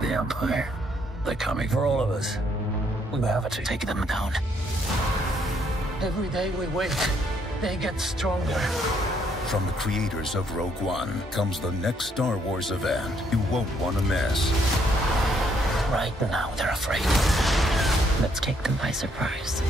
The Empire. They're coming for all of us. We have to take them down. Every day we wait, they get stronger. From the creators of Rogue One comes the next Star Wars event you won't want to miss. Right now, they're afraid. Let's take them by surprise.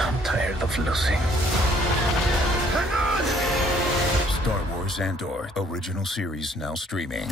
I'm tired of losing. Star Wars Andor, original series now streaming.